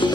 Have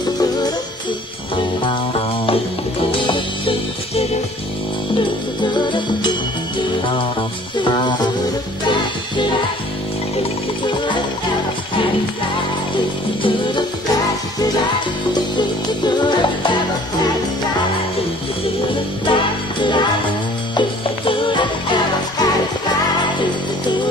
you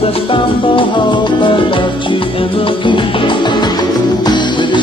Ever walked you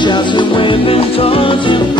find the morning doesn't come?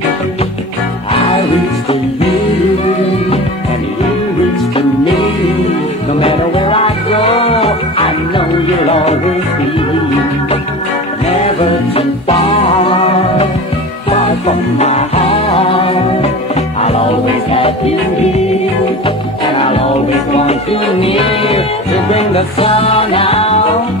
bring the sun out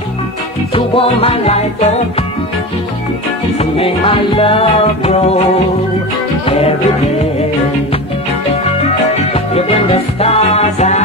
to warm my life up, to make my love grow every day. You bring the stars out.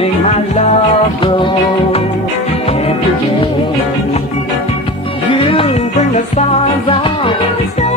make my love grow every day. You bring the stars out.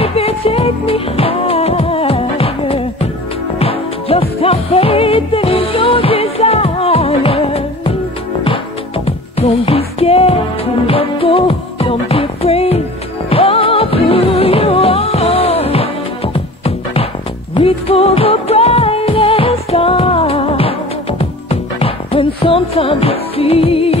When sometimes it seems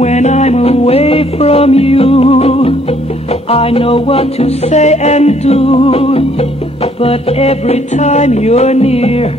When I'm away from you, I know what to say and do. But every time you're near,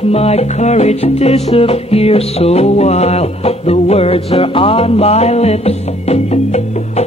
my courage disappears. So while the words are on my lips,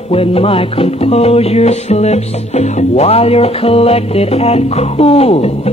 when my composure slips, while you're collected and cool,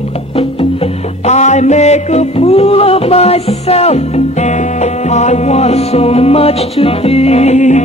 I make a fool of myself. I want so much to be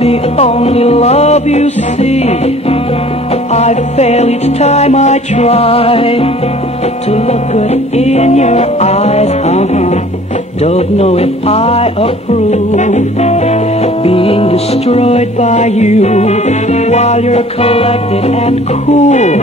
the only love you see. I fail each time I try to look good in your eyes. Uh-huh. Don't know if I approve being destroyed by you while you're collected and cool.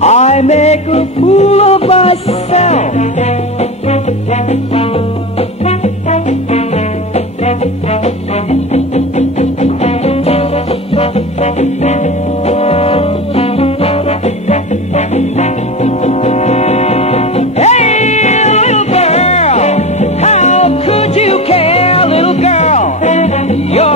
I make a fool of myself.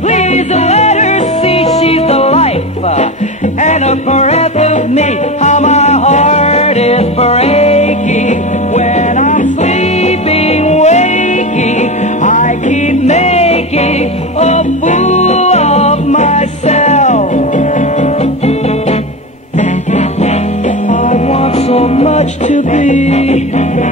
Please let her see she's the life a breath of me. How my heart is breaking when I'm sleeping, waking. I keep making a fool of myself.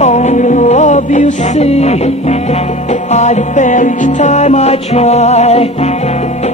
Only love you see. I fail each time I try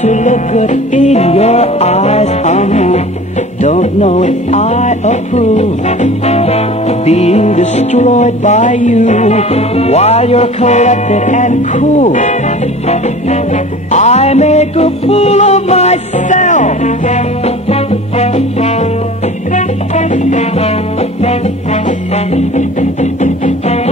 to look good in your eyes. Uh-huh. Don't know if I approve being destroyed by you while you're collected and cool. I make a fool of myself.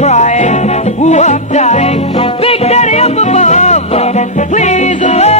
Crying. Ooh, I'm dying. Big Daddy up above, please let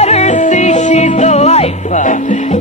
life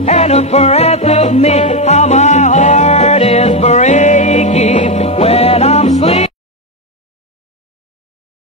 and a breath of me. How my heart is breaking when I'm sleeping.